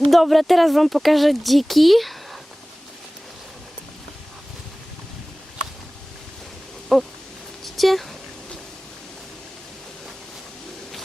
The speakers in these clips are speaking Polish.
Dobra, teraz wam pokażę dziki. O, widzicie?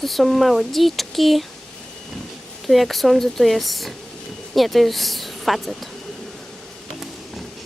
Tu są małe dziczki. Tu jak sądzę to jest... Nie, to jest facet.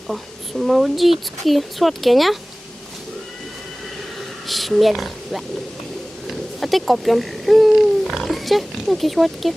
O, są małe dziczki. Słodkie, nie? Śmierdzi. Łe. A te kopią. Mm, widzicie? Jakieś łatkie.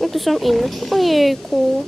No tu są inne. Ojejku.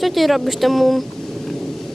Co ty robisz temu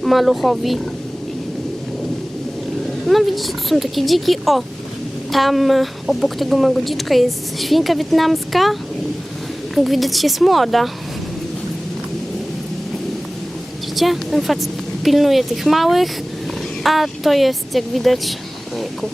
maluchowi? No widzicie, tu są takie dziki. O, tam obok tego małego dziczka jest świnka wietnamska. Jak widać jest młoda. Widzicie? Ten facet pilnuje tych małych, a to jest, jak widać, ojejku,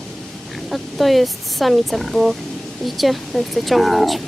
a to jest samica, bo widzicie, ten chce ciągnąć.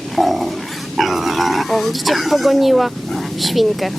O, widzicie, pogoniła świnkę.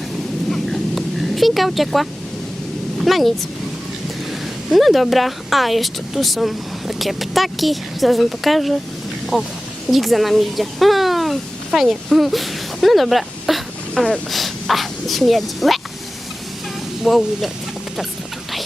Świnka uciekła. Ma nic. No dobra, a jeszcze tu są takie ptaki. Zaraz wam pokażę. O, dzik za nami idzie. A, fajnie. No dobra. A, śmierdzi. Wow, ile ptactwa tutaj.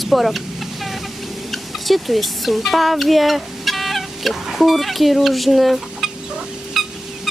Sporo. Gdzie tu jest są pawie, takie kurki różne.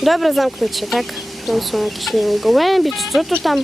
Dobra, zamknąć się, tak? Tam są jakieś, nie wiem, gołębie, czy co to tam?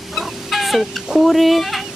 Są kury.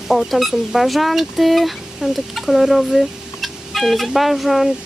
O, tam są bażanty. Tam taki kolorowy. Tam jest bażant.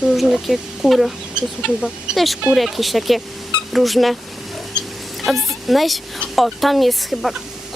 Są różne takie kury. To są chyba też kury jakieś takie różne. A z- naj... O, tam jest chyba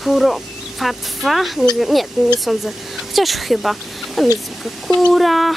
kuropatwa. Nie wiem, nie, nie sądzę. Chociaż chyba. Tam jest kura.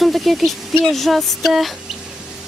Są takie jakieś pierzaste.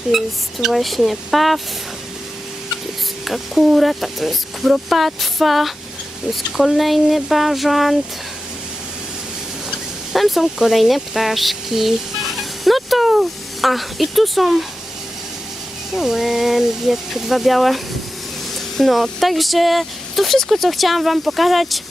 Jest właśnie paw. Tu jest kakura, ta to jest kuropatwa. Tu jest kolejny bażant. Tam są kolejne ptaszki. No to... A, i tu są gołębie, dwa białe. No, także to wszystko, co chciałam Wam pokazać.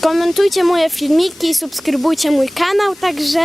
Komentujcie moje filmiki, subskrybujcie mój kanał, także